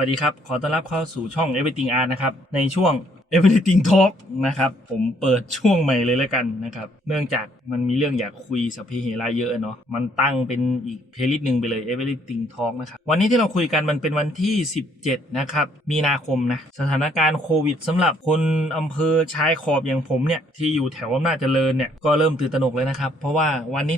วัสดีครับ ขอต้อนรับเข้าสู่ช่อง Everything Art นะครับ ในช่วง Everything Talk นะครับ ผมเปิดช่วงใหม่เลยแล้วกันนะครับ เนื่องจากมันมีเรื่องอยากคุยสัพเพเหระเยอะเนาะมันตั้งเป็นอีกเพลย์ลิสต์หนึ่งไปเลย Everything Talk นะครับ วันนี้ที่เราคุยกันมันเป็นวันที่ 17 นะครับ มีนาคมนะ สถานการณ์โควิดสำหรับคนอำเภอชายขอบอย่างผมเนี่ย ที่อยู่แถวอำนาจเจริญเนี่ย ก็เริ่มตื่นตระหนกเลยนะครับ เพราะว่าวันนี้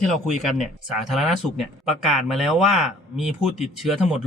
ที่เราคุยกันเนี่ยสาธารณสุขเนี่ยประกาศมาแล้วว่ามีผู้ติดเชื้อทั้งหมด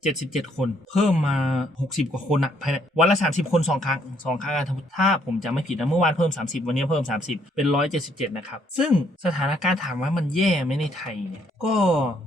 177 คน เพิ่มมา 60 กว่าคนอะภายในวันละ 30 คน 2 ครั้ง2ครั้งอะถ้าผมจำไม่ผิดนะเมื่อวานเพิ่ม 30 วันนี้เพิ่ม 30 เป็น 177 นะครับ ซึ่งสถานการณ์ถามว่ามันแย่ไหมในไทยเนี่ยก็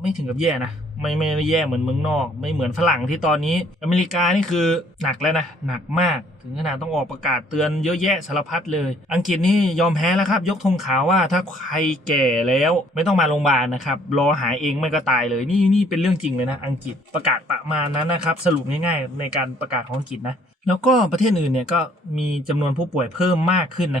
ไม่ถึงกับแย่นะไม่ไม่ไม่แย่เหมือนเมืองนอก ไม่เหมือนฝรั่งที่ตอนนี้ อเมริกานี่คือหนักแล้วนะ หนักมากถึงขนาดต้องออกประกาศเตือนเยอะแยะสารพัดเลย อังกฤษนี่ยอมแพ้แล้วครับ ยกธงขาวว่าถ้าใครแก่แล้วไม่ต้องมาโรงพยาบาลนะครับ รอหายเองไม่ก็ตายเลย นี่นี่เป็นเรื่องจริงเลยนะ อังกฤษประกาศประมาณนั้นนะครับ สรุปง่ายๆในการประกาศของอังกฤษนะ แล้วก็ประเทศอื่นเนี่ยก็มีจำนวนผู้ป่วยเพิ่มมากขึ้นน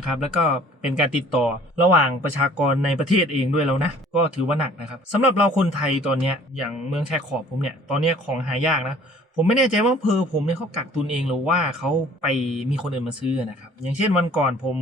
ะครับ แล้วก็เป็นการติดต่อระหว่างประชากรในประเทศเองด้วยแล้วนะ ก็ถือว่าหนักนะครับสำหรับเราคนไทยตอนเนี้ยอย่างเมืองชายขอบผมเนี่ยตอนเนี้ยของหายากนะ ผมไม่แน่ใจว่าเพอผมเนี่ยเขากักตุนเองหรือว่าเขาไปมีคนอื่นมาซื้อนะครับ อย่างเช่นวันก่อนผม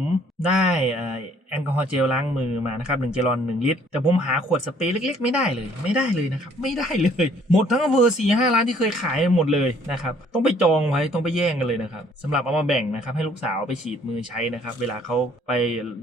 ได้อ่า ลกอฮอล์เจลล้างมือมานะครับหนึ่งเจลลอนหนึ่งลิตร แต่ผมหาขวดสเปรย์เล็ก ๆ ไม่ได้เลย ไม่ได้เลยนะครับ ไม่ได้เลย หมดทั้งอำเภอสี่ห้าร้านที่เคยขายหมดเลยนะครับ ต้องไปจองไว้ ต้องไปแย่งกันเลยนะครับสำหรับเอามาแบ่งนะครับให้ลูกสาวไปฉีดมือใช้นะครับ เวลาเขาไป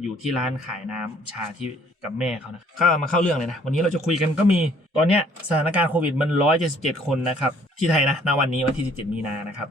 อยู่ที่ร้านขายน้ำชาที่กับแม่เขานะก็มาเข้าเรื่องเลยนะ วันนี้เราจะคุยกันก็มี ตอนเนี้ยสถานการณ์โควิดมัน 177 คนนะครับที่ไทยนะ ณ วันนี้วันที่ 17 มีนานะครับ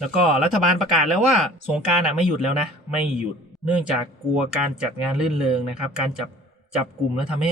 แล้วก็รัฐบาลประกาศแล้วว่าสงกรารอะไม่หยุดแล้วนะ ไม่หยุด เนื่องจากกลัวการจัดงานลื่นเริงนะครับ การจับจับกลุ่มแล้วทำให้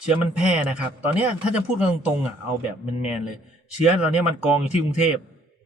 เชื้อมันแพร่นะครับ ตอนนี้ถ้าจะพูดตรงๆอะเอาแบบแมนๆเลย เชื้อตอนเนี้ยมันกองอยู่ที่กรุงเทพ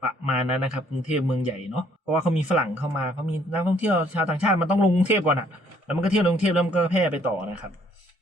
ประมาณนั้นนะครับกรุงเทพเมืองใหญ่เนาะเพราะว่าเขามีฝรั่งเข้ามาเขามีนักท่องเที่ยวชาวต่างชาติมันต้องลงกรุงเทพก่อนอะแล้วมันก็เที่ยวกรุงเทพแล้วมันก็แพร่ไปต่อนะครับ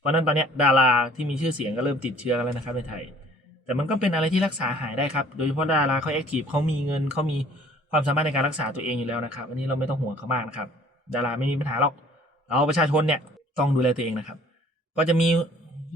เพราะฉะนั้นตอนเนี้ยดาราที่มีชื่อเสียงก็เริ่มติดเชื้อกันแล้วนะครับในไทย แต่มันก็เป็นอะไรที่รักษาหายได้ครับโดยเฉพาะดาราเขาแอคทีฟเขามีเงินเขามีความสามารถในการรักษาตัวเองอยู่แล้วนะครับ อันนี้เราไม่ต้องห่วงเขามากนะครับ ดาราไม่มีปัญหาหรอกเราประชาชนเนี่ยต้องดูแลตัวเองนะครับ ก็จะมี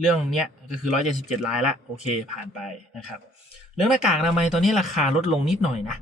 เรื่องเนี้ยก็คือ 177รายละโอเคผ่านไปนะครับ เรื่องหน้ากากอนามัยตอนนี้ราคาลดลงนิดหน่อยนะ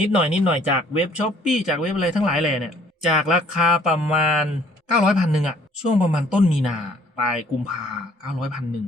นิดหน่อยนิดหน่อยจากเว็บช้อปปี้จากเว็บอะไรทั้งหลายแหล่เนี่ยจากราคาประมาณ 900พันหนึ่งอะช่วงประมาณต้นมีนาปลายกุมภา900พันหนึ่ง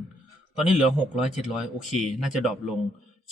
ตอนนี้เหลือ 600 700 โอเค น่าจะดรอปลง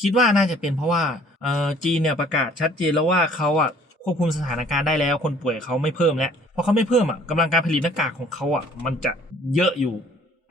คิดว่าน่าจะเป็นเพราะว่าเออจีนเนี่ยประกาศชัดเจนแล้วว่าเขาอะ ควบคุมสถานการณ์ได้แล้ว คนป่วยเขาไม่เพิ่มแล้วเพราะเขาไม่เพิ่มอะกำลังการผลิตหน้ากากของเขาอะมันจะเยอะอยู่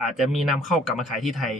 อาจจะมีนำเข้ากลับมาขายที่ไทย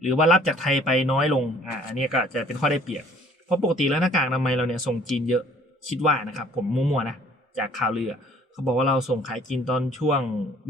หรือว่ารับจากไทยไปน้อยลงอ่าอันนี้ก็จะเป็นข้อได้เปรียบเพราะปกติแล้วหน้ากากอนามัยเราเนี่ยส่งจีนเยอะคิดว่านะครับ ผมมั่วๆนะจากข่าวลือเขาบอกว่าเราส่งขายจีนตอนช่วง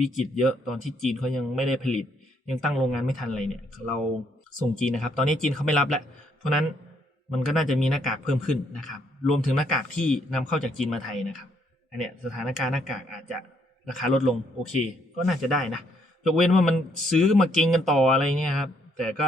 วิกฤตเยอะตอนที่จีนเขายังไม่ได้ผลิต ยังตั้งโรงงานไม่ทันอะไรเนี่ย เราส่งจีนนะครับ ตอนนี้จีนเขาไม่รับแล้วเพราะนั้นมันก็น่าจะมีหน้ากากเพิ่มขึ้นนะครับ รวมถึงหน้ากากที่นำเข้าจากจีนมาไทยนะครับ อันเนี้ยสถานการณ์หน้ากากอาจจะราคาลดลงโอเค ก็น่าจะได้นะยกเว้นว่ามันซื้อมาเก็งกันต่ออะไรเนี่ยครับ แต่ก็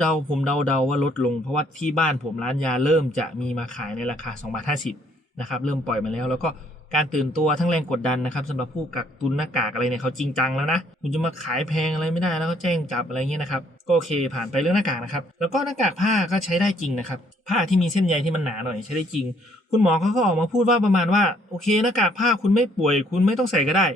เดาๆผมเดาๆว่าลดลง เพราะว่าที่บ้านผมร้านยาเริ่มจะมีมาขายในราคา2บาท50นะครับเริ่มปล่อยมาแล้ว แล้วก็ การตื่นตัวทั้งแรงกดดันนะครับสำหรับผู้กักตุนหน้ากากอะไรเนี่ยเขาจริงจังแล้วนะ คุณจะมาขายแพงอะไรไม่ได้แล้วก็แจ้งจับอะไรเงี้ยนะครับก็โอเคผ่านไปเรื่องหน้ากากนะครับแล้วก็หน้ากากผ้าก็ใช้ได้จริงนะครับผ้าที่มีเส้นใยที่มันหนาหน่อยใช้ได้จริง คุณหมอเขาก็ออกมาพูดว่าประมาณว่าโอเคหน้ากากผ้าคุณไม่ป่วย คุณไม่ต้องใส่ก็ได้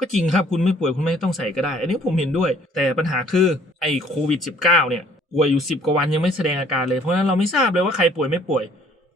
ก็จริงครับคุณไม่ป่วยคุณไม่ต้องใส่ก็ได้ อันนี้ผมเห็นด้วย แต่ปัญหาคือไอ้โควิด -19 เนี่ยป่วยอยู่ 10 กว่าวันยังไม่แสดงอาการเลยเพราะฉะนั้นเราไม่ทราบเลยว่าใครป่วยไม่ป่วย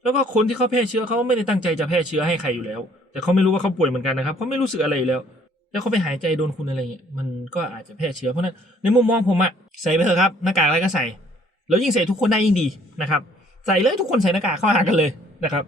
แล้วก็คนที่เขาแพร่เชื้อเขาไม่ได้ตั้งใจจะแพร่เชื้อให้ใครอยู่แล้ว แต่เขาไม่รู้ว่าเขาป่วยเหมือนกันนะครับเขาไม่รู้สึกอะไรอยู่แล้ว แล้วเขาไปหายใจโดนคุณอะไรเงี้ยมันก็อาจจะแพร่เชื้อเพราะนั้นในมุมมองผมอะใส่ไปเถอะครับหน้ากากอะไรก็ใส่ แล้วยิ่งใส่ทุกคนได้ยิ่งดีนะครับใส่เลยทุกคนใส่หน้ากากเข้าหากันเลยนะครับ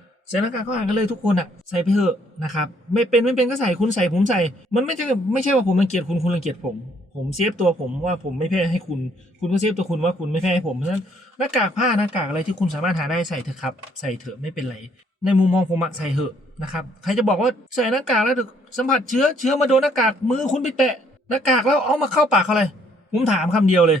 ใส่หน้ากากเข้าหากันเลยทุกคนอะใส่ไปเถอะนะครับไม่เป็นไม่เป็นก็ใส่คุณใส่ผมใส่ มันไม่ใช่ไม่ใช่ว่าผมรังเกียจคุณคุณรังเกียจผม ผมเซฟตัวผมว่าผมไม่แพร่ให้คุณ คุณก็เซฟตัวคุณว่าคุณไม่แพร่ให้ผมเพราะฉะนั้นหน้ากากผ้าหน้ากากอะไรที่คุณสามารถหาได้ใส่เถอะครับ ใส่เถอะไม่เป็นไร ในมุมมองผมอะใส่เถอะนะครับใครจะบอกว่าใส่หน้ากากแล้วสัมผัสเชื้อเชื้อมาโดนหน้ากากมือคุณไปแตะหน้ากากแล้วเอามาเข้าปากเขาเลยผมถามคำเดียวเลย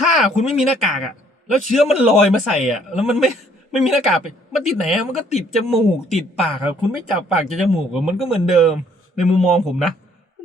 ถ้าคุณไม่มีหน้ากากอะแล้วเชื้อมันลอยมาใส่อะแล้วมันไม่ไม่มีหน้ากากไปมันติดไหนอะมันก็ติดจมูกติดปากครับคุณไม่จับปากจะจมูกอมันก็เหมือนเดิม ในมุมมองผมนะ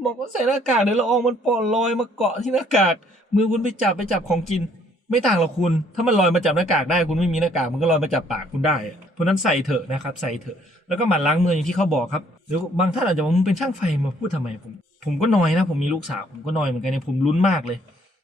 บอกว่าใส่หน้ากากเดี๋ยวละอองมันปอดลอยมาเกาะที่หน้ากาก มือคุณไปจับไปจับของกิน ไม่ต่างหรอกคุณ ถ้ามันลอยมาจับหน้ากากได้คุณไม่มีหน้ากากมันก็ลอยมาจับปากคุณได้เพราะนั้นใส่เถอะนะครับ ใส่เถอะ แล้วก็หมั่นล้างมืออย่างที่เขาบอกครับหรือบางท่านอาจจะบอกมึงเป็นช่างไฟมาพูดทำไมผม ผมก็นอยนะ ผมมีลูกสาวผมก็นอยเหมือนกันเนี่ยผมลุ้นมากเลย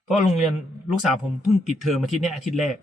เพราะโรงเรียนลูกสาวผมเพิ่งปิดเทอมอาทิตย์นี้อาทิตย์แรก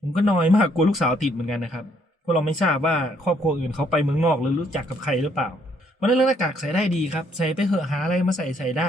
ผมก็นอยมากกลัวลูกสาวติดเหมือนกันนะครับเพราะเราไม่ทราบว่าครอบครัวอื่นเขาไปเมืองนอกหรือรู้จักกับใครหรือเปล่าันนั้นเรื่องหน้ากากใส่ได้ดีครับ ใส่ไปเหอะหาอะไรมาใส่ใส่ได้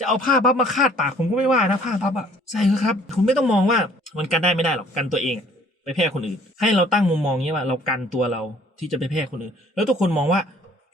จะเอาผ้าบัฟมาคาดปากผมก็ไม่ว่านะผ้าบัฟอะใส่เถอะครับ คุณไม่ต้องมองว่ามันกันได้ไม่ได้หรอกกันตัวเอง ไปแพร่คนอื่น ให้เราตั้งมุมมองนี้ว่าเรากันตัวเราที่จะไปแพร่คนอื่น แล้วทุกคนมองว่า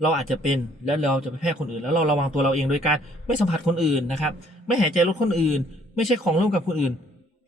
เราอาจจะเป็นแล้วเราจะไปแพร่คนอื่น แล้วเราระวังตัวเราเองโดยการไม่สัมผัสคนอื่นนะครับ ไม่หายใจรถคนอื่น ไม่ใช่ของร่วมกับคนอื่น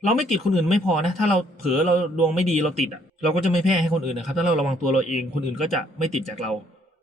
เราไม่ติดคนอื่นไม่พอนะ ถ้าเราเผลอเราดวงไม่ดีเราติดอะเราก็จะไม่แพร่ให้คนอื่นนะครับ ถ้าเราระวังตัวเราเองคนอื่นก็จะไม่ติดจากเรา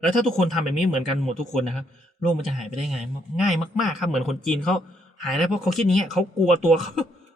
แล้วถ้าทุกคนทำแบบนี้เหมือนกันหมดทุกคนนะครับโรคมันจะหายไปได้ไงง่ายมากๆครับเหมือนคนจีนเขาหายได้เพราะเขาคิดอย่างเงี้เขากลัวตัวเขา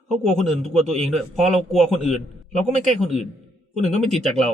เขากลัวคนอื่นกลัวตัวเองด้วยพอเรากลัวคนอื่น เราก็ไม่ใกล้คนอื่น คนอื่นก็ไม่ติดจากเรา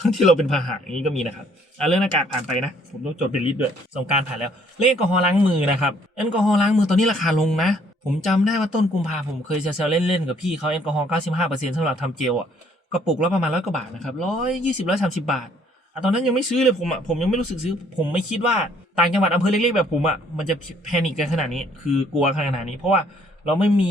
ทั้งที่เราเป็นพาหะอย่างนี้ก็มีนะครับอะเรื่องหน้ากากผ่านไปนะ ผมต้องจดเป็นลิต์ด้วยสงการผ่านแล้วเรื่องแอลกอฮอล์ล้างมือนะครับแอลกอฮอล์ล้างมือตอนนี้ราคาลงนะ ผมจำได้ว่าต้นกุมภาผมเคยแซวๆเล่นๆกับพี่เขาแอลกอฮอล์95%สำหรับทำเจลอะกระปุกละประมาณร้อยกว่าบาทนะครับร้อยยี่สิบร้อยสามสิบบาทอะ ตอนนั้นยังไม่ซื้อเลยผมอะผมยังไม่รู้สึกซื้อ ผมไม่คิดว่าต่างจังหวัดอำเภอเล็กๆแบบผมอะมันจะแพนิคกันขนาดนี้ คือกลัวขนาดนี้ เพราะว่าเราไม่มี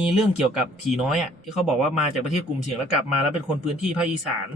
เรื่องเกี่ยวกับผีน้อยอะที่เขาบอกว่ามาจากประเทศกลุ่มเสี่ยงแล้วกลับมาแล้วเป็นคนพื้นที่ภาคอีสาน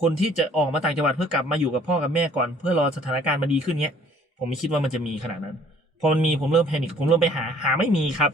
คนที่จะออกมาต่างจังหวัดเพื่อกลับมาอยู่กับพ่อกับแม่ก่อน เพื่อรอสถานการณ์มาดีขึ้นเนี้ย ผมไม่คิดว่ามันจะมีขนาดนั้นพอมันมีผมเริ่มแพนิคผมเริ่มไปหาหาไม่มีครับ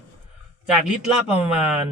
จากลิตรละประมาณ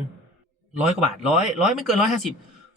ร้อยกว่าบาทร้อยร้อยไม่เกินร้อยห้าสิบ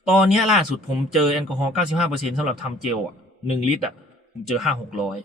ตอนนี้ล่าสุดผมเจอแอลกอฮอล์เก้าสิบห้าเปอร์เซ็นต์สำหรับทำเจลอะ หนึ่งลิตรอะผมเจอห้าหกร้อย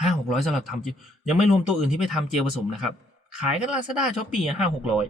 ห้าหกร้อยสำหรับทำเจลยังไม่รวมตัวอื่นที่ไปทำเจลผสมนะครับ ขายกันลาซาด้าช้อปปี้ห้าหกร้อย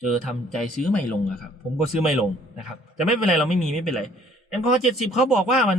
เจอทำใจซื้อไม่ลงอะครับ ผมก็ซื้อไม่ลงนะครับแต่ไม่เป็นไรเราไม่มีไม่เป็นไรแอลกอฮอล์เจ็ดสิบเขาบอกว่ามัน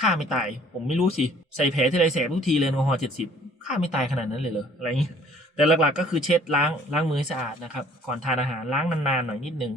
ฆ่าไม่ตาย ผมไม่รู้สิ ใส่แผลที่ไรแสบทุกทีเลยแอลกอฮอล์เจ็ดสิบฆ่าไม่ตายขนาดนั้นเลยเหรออะไรอย่างเงี้แต่หลักๆก็คือเช็ดล้างล้างมือให้สะอาดนะครับก่อนทานอาหารล้างนานๆหน่อยนิดนึง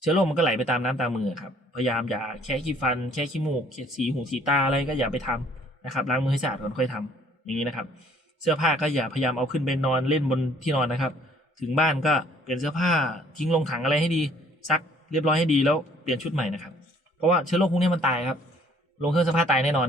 เชื้อโรคมันก็ไหลไปตามน้ำตามมือครับ พยายามอย่าแค่ขี้ฟัน แค่ขี้มูกขีดสีหูสีตาอะไรก็อย่าไปทำนะครับล้างมือให้สะอาดก่อนค่อยทำอย่างนี้นะครับ เสื้อผ้าก็อย่าพยายามเอาขึ้นไปนอนเล่นบนที่นอนนะครับ ถึงบ้านก็เปลี่ยนเสื้อผ้าทิ้งลงถังอะไรให้ดีซักเรียบร้อยให้ดีแล้วเปลี่ยนชุดใหม่นะครับ เพราะว่าเชื้อโรคพวกนี้มันตายครับ ลงเครื่องซักผ้าตายแน่นอน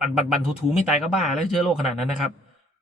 ปันปันปันทูๆไม่ตายก็บ้าแล้วเชื้อโรคขนาดนั้นนะครับ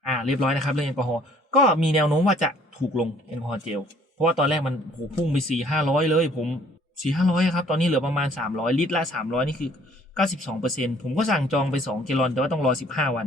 อ่าเรียบร้อยนะครับ เรื่องแอลกอฮอล์ก็มีแนวโน้มว่าจะถูกลงแอลกอฮอล์เจล เพราะว่าตอนแรกมันโหพุ่งไปสี่ห้าร้อยเลย ผม สี่ห้าร้อยครับ ตอนนี้เหลือประมาณสามร้อยลิตรละสามร้อยนี่คือเก้าสิบสองเปอร์เซ็นผมก็สั่งจองไปสองกิโลแต่ว่าต้องรอสิบห้าวัน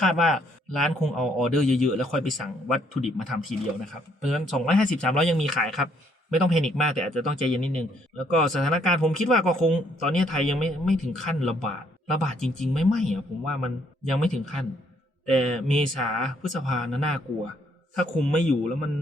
คาดว่าร้านคงเอาออเดอร์เยอะๆ แล้วค่อยไปสั่งวัตถุดิบมาทำทีเดียวนะครับ เพราะฉะนั้นสองร้อยห้าสิบสามร้อยยังมีขายครับ ไม่ต้องแพนิคมากแต่อาจจะต้องใจเย็นนิดนึง แล้วก็สถานการณ์ผมคิดว่าก็คง ตอนนี้ไทยยังไม่ไม่ถึงขั้นระบาด ระบาดจริง ๆ ไม่ไม่อะผมว่ามันยังไม่ถึงขั้น แต่เมษาพฤษภานะน่ากลัว ถ้าคุมไม่อยู่แล้วมัน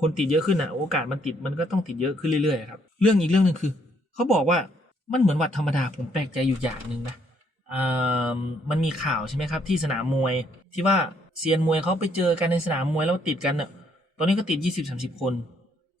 คนติดเยอะขึ้นอะโอกาสมันติดมันก็ต้องติดเยอะขึ้นเรื่อยๆครับ เรื่องอีกเรื่องหนึ่งคือเขาบอกว่ามันเหมือนวัดธรรมดาผมแปลกใจอยู่อย่างหนึ่งนะมันมีข่าวใช่ไหมครับที่สนามมวยที่ว่าเซียนมวยเขาไปเจอกันในสนามมวยแล้วติดกันอะตอนนี้ก็ติดยี่สิบสามสิบคน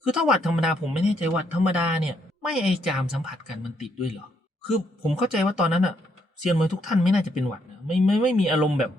คือถ้าวัดธรรมดาผมไม่แน่ใจวัดธรรมดาเนี่ย ไม่ไอจามสัมผัสกันมันติดด้วยเหรอ คือผมเข้าใจว่าตอนนั้นอะเซียนมวยทุกท่านไม่น่าจะเป็นหวัดนะไม่ไม่ไม่มีอารมณ์แบบ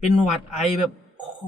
เป็นหวัดไอแบบ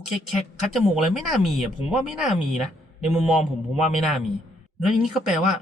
แคแคคัดจมูกอะไรไม่น่ามีอะผมว่าไม่น่ามีนะในมุมมองผมผมว่าไม่น่ามี แล้วอย่างนี้ก็แปลว่า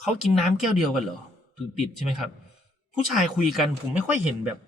เขากินน้ำแก้วเดียวกันเหรอถึงติดใช่ไหมครับ ผู้ชายคุยกันผมไม่ค่อยเห็นแบบ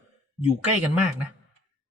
อยู่ใกล้กันมากนะ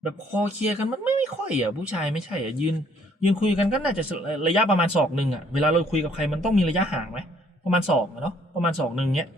แบบคอเคลียร์กันมันไม่ไม่ค่อยอะผู้ชายไม่ใช่อะยืน ยืนคุยกันก็น่าจะระยะประมาณศอกหนึ่งอะเวลาเราคุยกับใครมันต้องมีระยะห่างไหมประมาณศอกเนาะประมาณศอกหนึ่งเนี้ย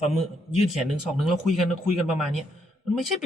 ฝ่ามือยืดแขนหนึ่งศอกหนึ่งเราคุยกันคุยกันประมาณเนี้ยมันไม่ใช่ไป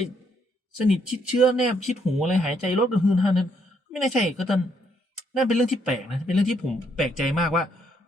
สนิทชิดเชื้อแนบชิดหูอะไรหายใจลดกระหืนท่านั้นไม่น่าใช่ก็ตันนั่นเป็นเรื่องที่แปลกนะเป็นเรื่องที่ผมแปลกใจมากว่า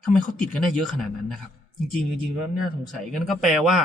ทำไมเขาติดกันได้เยอะขนาดนั้นนะครับ จริงๆจริงๆแล้วน่าสงสัยกันก็แปลว่า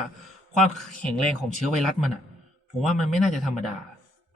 ความแข็งแรงของเชื้อไวรัสมันอะ ผมว่ามันไม่น่าจะธรรมดา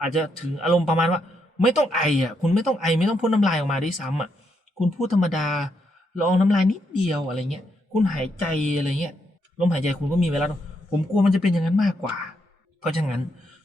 อาจจะถึงอารมณ์ประมาณว่า ไม่ต้องไออะ คุณไม่ต้องไอไม่ต้องพ่นน้ำลายออกมาด้วยซ้ำอะ คุณพูดธรรมดาลองน้ำลายนิดเดียวอะไรเงี้ยคุณหายใจอะไรเงี้ยลมหายใจคุณก็มีไวรัสผมกลัวมันจะเป็นอย่างนั้นมากกว่า เพราะฉะนั้น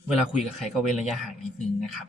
เวลาคุยกับใครก็เว้นระยะห่างนิดนึงนะครับ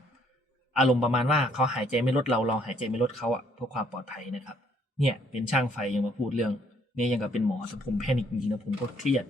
อารมณ์ประมาณว่าเขาหายใจไม่ลดเราเราหายใจไม่ลดเขาอะเพื่อความปลอดภัยนะครับ เนี่ยเป็นช่างไฟยังมาพูดเรื่อง เนี่ยยังกับเป็นหมอแต่ผมแพนิคจริงๆนะผมก็เครียด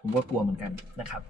ผมก็กลัวเหมือนกันนะครับ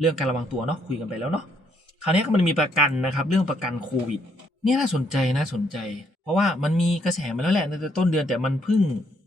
เรื่องการระวังตัวเนาะคุยกันไปแล้วเนาะคราวนี้มันมีประกันนะครับ เรื่องประกันโควิดเนี่ยน่าสนใจน่าสนใจ เพราะว่ามันมีกระแสมาแล้วแหละตั้งแต่ต้นเดือนแต่มันเพิ่ง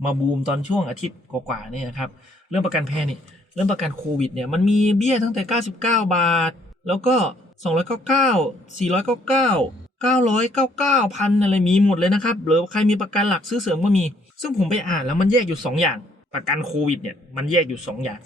มาบูมตอนช่วงอาทิตย์กว่าๆเนี่ยนะครับ เรื่องประกันแพนี่ เรื่องประกันโควิดเนี่ยมันมีเบี้ยตั้งแต่ 99 บาท แล้วก็ 299 499 999พันอะไรมีหมดเลยนะครับหรือใครมีประกันหลักซื้อเสริมก็มี ซึ่งผมไปอ่านแล้วมันแยกอยู่ 2 อย่าง ประกันโควิดเนี่ยมันแยกอยู่ 2 อย่าง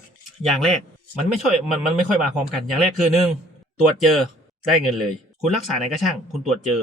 อย่างแรกมันไม่ช่วยมันมันไม่ค่อยมาพร้อมกัน อย่างแรกคือหนึ่งตรวจเจอได้เงินเลย คุณรักษาไหนก็ช่าง คุณตรวจเจอ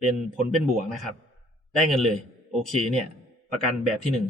เป็นผลเป็นบวกนะครับ ได้เงินเลย โอเคเนี่ย ประกันแบบที่หนึ่ง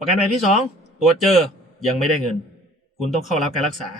ประกันแบบที่สองตรวจเจอยังไม่ได้เงิน คุณต้องเข้ารับการรักษา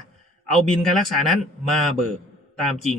เอาบินการรักษานั้นมาเบิกตามจริง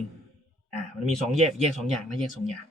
อ่ามันมีสองแยกแยกสองอย่างนะแยกสองอย่าง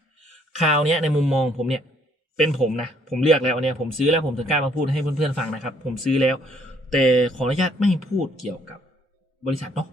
คราวนี้ในมุมมองผมเนี่ย เป็นผมนะ ผมเลือกแล้วเนี่ยผมซื้อแล้วผมถึงกล้ามาพูดให้เพื่อนๆฟังนะครับ ผมซื้อแล้ว แต่ขออนุญาตไม่พูดเกี่ยวกับบริษัทเนาะ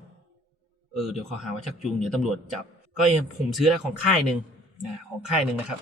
เออเดี๋ยวเขาหาว่าชักจูงเดี๋ยวตำรวจจับ ก็ผมซื้อแล้วของค่ายหนึ่งนะของค่ายหนึ่งนะครับ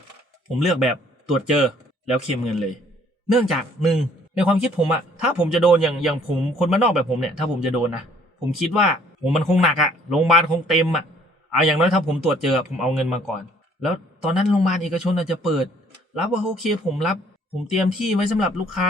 ผมเลือกแบบตรวจเจอแล้วเคลมเงินเลย เนื่องจากหนึ่งในความคิดผมอะถ้าผมจะโดนอย่างอย่างผมคนบ้านนอกแบบผมเนี่ยถ้าผมจะโดนนะผมคิดว่าผมมันคงหนักอะโรงพยาบาลคงเต็มอะเอาอย่างน้อยถ้าผมตรวจเจอผมเอาเงินมาก่อน แล้วตอนนั้นโรงพยาบาลเอกชนอาจจะเปิด รับว่าโอเคผมรับ ผมเตรียมที่ไว้สำหรับลูกค้า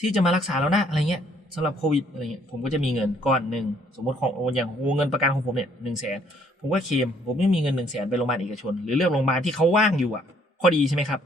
ที่จะมารักษาแล้วนะอะไรเงี้ยสำหรับโควิดอะไรเงี้ยผมก็จะมีเงินก้อนหนึ่งสมมติของอย่างวงเงินประกันของผมเนี่ยหนึ่งแสนผมก็เคลมผมไม่มีเงินหนึ่งแสนไปโรงพยาบาลเอกชน หรือเลือกโรงพยาบาลที่เขาว่างอยู่อะข้อดีใช่ไหมครับ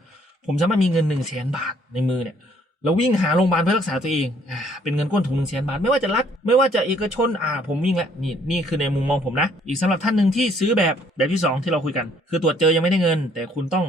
ผมสามารถมีเงินหนึ่งแสนบาทในมือเนี่ยแล้ววิ่งหาโรงพยาบาลเพื่อรักษาตัวเองอเป็นเงินก้นถุงหนึ่งแสนบาท ไม่ว่าจะรัฐไม่ว่าจะเอกชนอ่าผมวิ่งละนี่นี่คือในมุมมองผมนะ อีกสำหรับท่านหนึ่งที่ซื้อแบบแบบที่สองที่เราคุยกัน คือตรวจเจอยังไม่ได้เงิน แต่คุณต้อง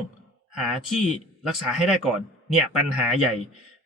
หาที่ รักษาให้ได้ก่อน เนี่ยปัญหาใหญ่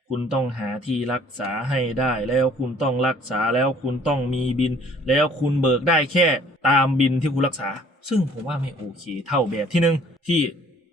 คุณต้องหาที่รักษาให้ได้ แล้วคุณต้องรักษาแล้วคุณต้องมีบิน แล้วคุณเบิกได้แค่ตามบินที่คุณรักษา ซึ่งผมว่าไม่โอเค เท่าแบบที่หนึ่งที่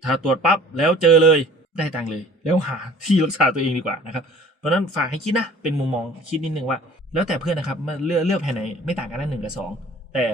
ถ้าตรวจปั๊บแล้วเจอเลยได้ตังค์เลย แล้วหาที่รักษาตัวเองดีกว่านะครับเพราะนั้นฝากให้คิดนะ เป็นมุมมองคิดนิดนึงว่า แล้วแต่เพื่อนนะครับมาเลือกเลือกแผนไหนไม่ต่างกันนะหนึ่งกับสองแต่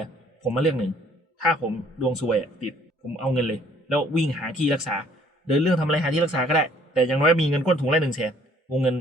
ผมมาเลือกหนึ่งถ้าผมดวงซวยติดผมเอาเงินเลย แล้ววิ่งหาที่รักษา เดินเรื่องทำอะไรหาที่รักษาก็ได้ แต่อย่างน้อยมีเงินก้นถุงละหนึ่งแสนวงเงิน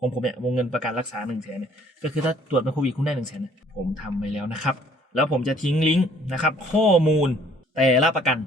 ของผมเนี่ยวงเงินประกันรักษาหนึ่งแสนเนี่ยก็คือถ้าตรวจเป็นโควิดคุณได้หนึ่งแสนผมทำไปแล้วนะครับ แล้วผมจะทิ้งลิงก์นะครับข้อมูลแต่ละประกัน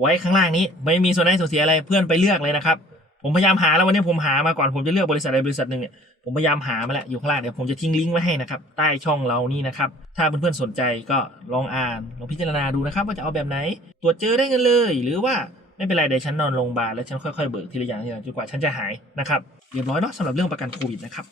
ไว้ข้างล่างนี้ไม่มีส่วนได้ส่วนเสียอะไรเพื่อนไปเลือกเลยนะครับผมพยายามหาแล้ววันนี้ผมหามาก่อนผมจะเลือกบริษัทใดบริษัทหนึ่งเนี่ยผมพยายามหามาแล้วอยู่ข้างล่างเดี๋ยวผมจะทิ้งลิงก์ไว้ให้นะครับใต้ช่องเรานี่นะครับถ้าเพื่อนๆสนใจก็ลองอ่านลองพิจารณาดูนะครับว่าจะเอาแบบไหน ตรวจเจอได้เงินเลย หรือว่า ไม่เป็นไรเดี๋ยวฉันนอนโรงพยาบาลแล้วฉันค่อยๆเบิกทีละอย่างทีละอย่างจนกว่าฉันจะหายนะครับเรียบร้อยเนาะสำหรับเรื่องประกันโควิดนะครับ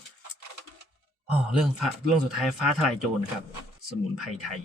อ๋อเรื่องฟ้าเรื่องสุดท้ายฟ้าทลายโจรครับ สมุนไพรไทย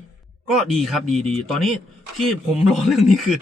ก็ดีครับดีดีตอนนี้ที่ผมรอเรื่องนี้คือ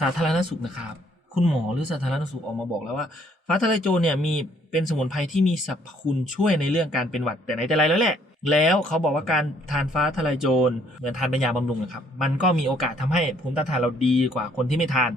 สาธารณสุขนะครับ คุณหมอหรือสาธารณสุขออกมาบอกแล้วว่า ฟ้าทะลายโจรเนี่ยมีเป็นสมุนไพรที่มีสรรพคุณช่วยในเรื่องการเป็นหวัดแต่ไหนแต่ไรแล้วแหละ แล้วเขาบอกว่าการทานฟ้าทะลายโจรเหมือนทานเป็นยาบำรุงนะครับ มันก็มีโอกาสทำให้ภูมิต้านทานเราดีกว่าคนที่ไม่ทาน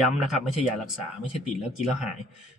ย้ำนะครับ ไม่ใช่ยารักษา ไม่ใช่ติดแล้วกินแล้วหาย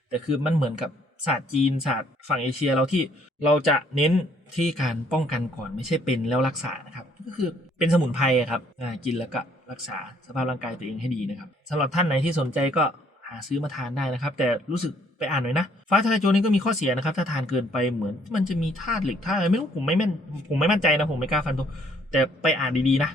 แต่คือมันเหมือนกับศาสตร์จีนศาสตร์ฝั่งเอเชียเราที่เราจะเน้นที่การป้องกันก่อนไม่ใช่เป็นแล้วรักษานะครับ ก็คือเป็นสมุนไพรครับกินแล้วก็รักษาสภาพร่างกายตัวเองให้ดีนะครับสำหรับท่านไหนที่สนใจก็หาซื้อมาทานได้นะครับ แต่รู้สึกไปอ่านหน่อยนะฟ้าทะลายโจรนี่ก็มีข้อเสียนะครับ ถ้าทานเกินไปเหมือนมันจะมีธาตุเหล็กธาตุอะไรไม่รู้ผมไม่แม่นผมไม่มั่นใจนะผมไม่กล้าฟันธงแต่ไปอ่านดีๆนะ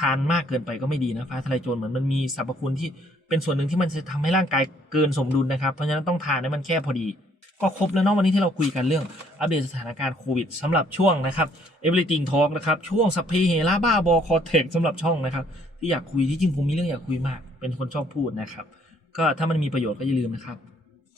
ทานมากเกินไปก็ไม่ดีนะฟ้าทะลายโจรเหมือนมันมีสรรพคุณที่ เป็นส่วนหนึ่งที่มันจะทำให้ร่างกายเกินสมดุลนะครับ เพราะฉะนั้นต้องทานให้มันแค่พอดี ก็ครบแล้วเนาะวันนี้ที่เราคุยกันเรื่องอัปเดตสถานการณ์โควิดสำหรับช่วงนะครับ Everything Talk นะครับ ช่วงสพเพเฮราบ้าบอคอเทคสำหรับช่องนะครับ ที่อยากคุยที่จริงผมมีเรื่องอยากคุยมาก เป็นคนชอบพูดนะครับ ก็ถ้ามันมีประโยชน์ก็อย่าลืมนะครับ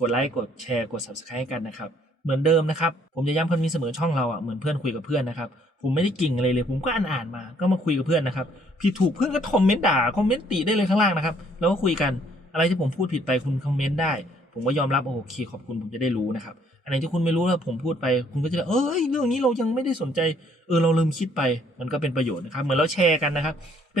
กดไลค์กดแชร์กด subscribe ให้กันนะครับ เหมือนเดิมนะครับ ผมจะย้ำเพื่อนมีเสมอช่องเราอะเหมือนเพื่อนคุยกับเพื่อนนะครับ ผมไม่ได้กิ่งอะไรเลย ผมก็อ่านอ่านมา ก็มาคุยกับเพื่อนนะครับ ผิดถูกเพื่อนก็คอมเมนต์ด่าคอมเมนต์ติได้เลยข้างล่างนะครับ แล้วก็คุยกัน อะไรที่ผมพูดผิดไปคุณคอมเมนต์ได้ ผมก็ยอมรับโอเคขอบคุณผมจะได้รู้นะครับอันไหนที่คุณไม่รู้แล้วผมพูดไป คุณก็จะเอ้ยเรื่องนี้เรายังไม่ได้สนใจ เออเราลืมคิดไป มันก็เป็นประโยชน์นะครับ เหมือนเราแชร์กันนะครับ เป็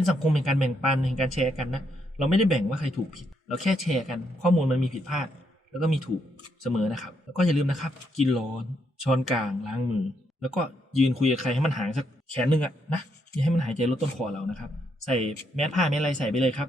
นสังคมแห่งการแบ่งปันแห่งการแชร์กันนะ เราไม่ได้แบ่งว่าใครถูกผิด เราแค่แชร์กัน ข้อมูลมันมีผิดพลาด แล้วก็มีถูกเสมอนะครับ แล้วก็อย่าลืมนะครับ กินร้อน ช้อนกลาง ล้างมือ แล้วก็ยืนคุยกับใครให้มันห่างสักแขนหนึ่งอะนะอย่าให้มันหายใจลดต้นคอเรานะครับ ใส่แมสผ้าแมสอะไรใส่ไปเลยครับ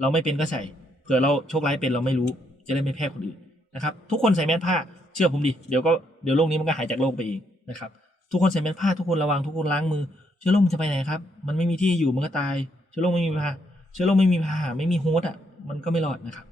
เราไม่เป็นก็ใส่เผื่อเราโชคร้ายเป็นเราไม่รู้จะได้ไม่แพร่คนอื่นนะครับ ทุกคนใส่แมสผ้าเชื่อผมดิเดี๋ยวก็เดี๋ยวโรคนี้มันก็หายจากโลกไปเองนะครับทุกคนใส่แมสผ้าทุกคนระวังทุกคนล้างมือ เชื้อโรคมันจะไปไหนครับ มันไม่มีที่อยู่มันก็ตาย เชื้อโรคไม่มีพาเชื้อโรคไม่มีพาหะไม่มีโฮสต์อะมันก็ไม่รอดนะครับ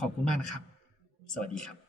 ขอบคุณมากนะครับ สวัสดีครับ